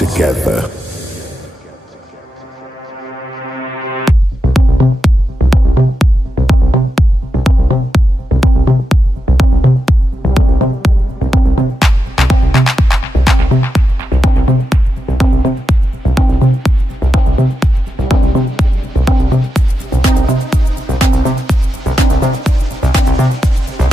together.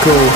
School.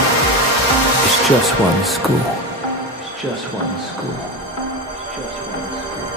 It's just one school. It's just one school. It's just one school.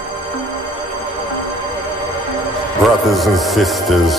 Brothers and sisters,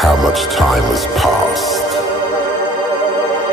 how much time has passed?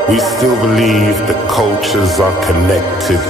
We still believe the cultures are connected,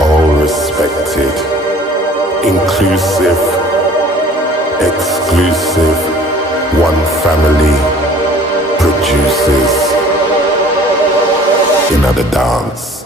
all respected, inclusive, exclusive, one family another dance.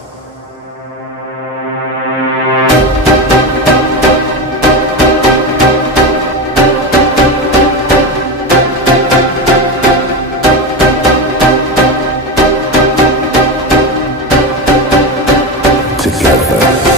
Together.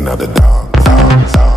In dog, dance. dance,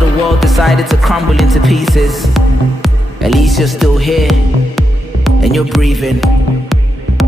the world decided to crumble into pieces, at least you're still here and you're breathing.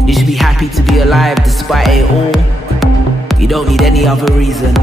You should be happy to be alive despite it all. You don't need any other reason.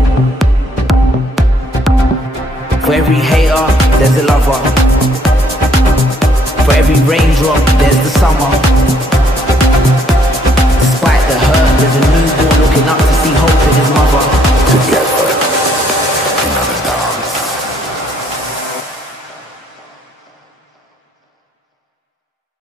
For every hater, there's a lover.